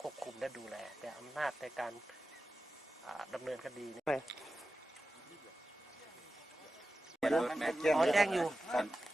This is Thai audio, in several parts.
ควบคุมและดูแล แต่อำนาจในการอ่าดำเนินคดีนี่อ๋อแจ้งอยู่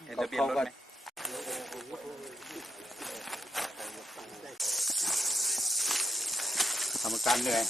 เห็นทะเบียนรถไหมทำการเหนื่อย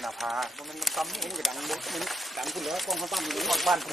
หน้าผามันตำมันก็ดังมันดังขึ้นแล้วกล้องเขาตั้งอยู่บ้านผม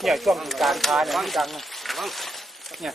เนี่ยช่วงกลางพาเนี่ยที่ดังเนี่ย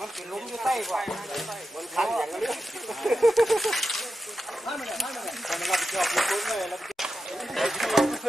มันเป็นลุมอยู่ใต้กว่ามันคันอย่างนี้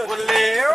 คนเลว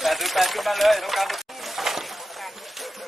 แต่ดูแต่ขึ้นมาเลยต้องการ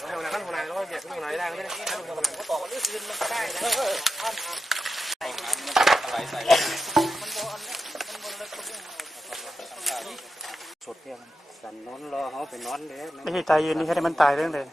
ให้หัวหน้าขั้นหัวหน้าแล้วก็เก็บหัวหน้าได้ไม่ได้ให้หัวหน้าก็ต่อกันนี่คืนมันก็ได้นะ ส่สุดเนี่ยสันนอนรอเขาไปนอนเลยไม่ใช่ตายยืนนี่แค่ได้มันตายเรื่องเลย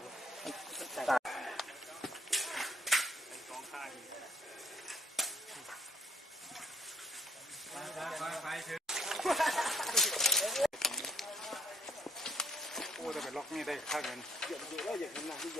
โอ้แต่ไปล็อกนี่ได้ค่าเงินหยิ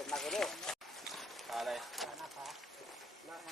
บหนักเยอะไร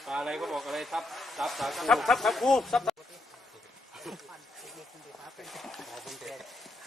อะไรก็บอกอะไรทับทับสาครับครับครับครูครับ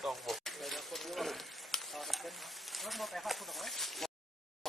ต้องผม